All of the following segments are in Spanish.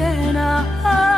in our.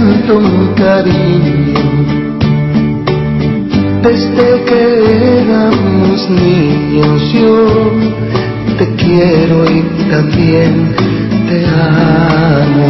siento un cariño. Desde que éramos niños yo te quiero y también te amo.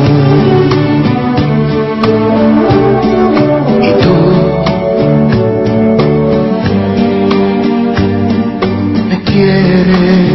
Y tú me quieres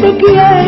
me quieres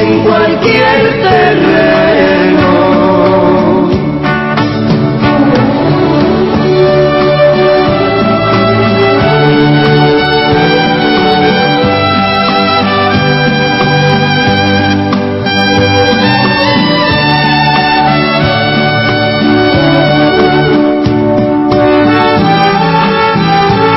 en cualquier terreno.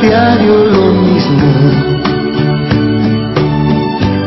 diario lo mismo.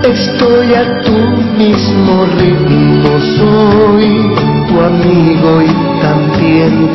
Estoy a tu mismo ritmo, soy tu amigo y también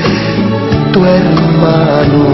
tu hermano.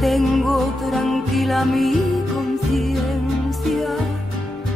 Tengo tranquila mi conciencia,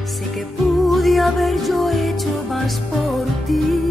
sé que pude haber yo hecho más por ti.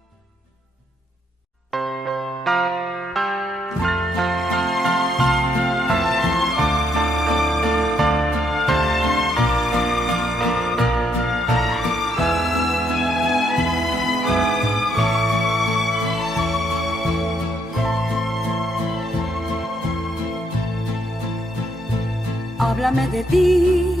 háblame de ti.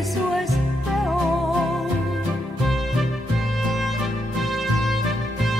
eso es peor.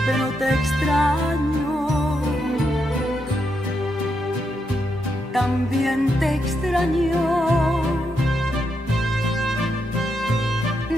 Pero te extraño, también te extraño.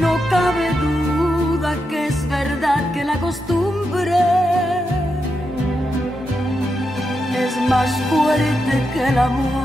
No cabe duda que es verdad que la costumbre es más fuerte que el amor.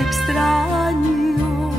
extraño,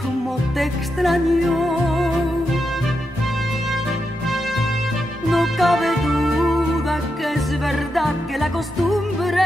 como te extraño. No cabe duda que es verdad que la costumbre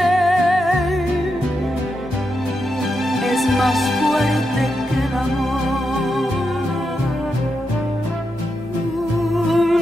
es más fuerte que el amor.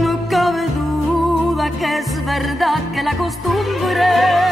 No cabe duda que es verdad que la costumbre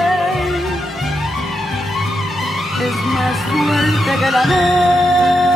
es más fuerte que la noche.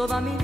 toda mi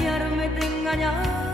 engañarme te engañas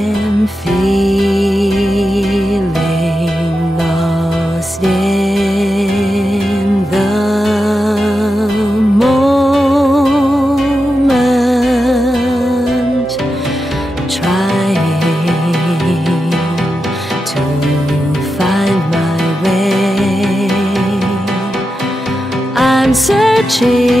searching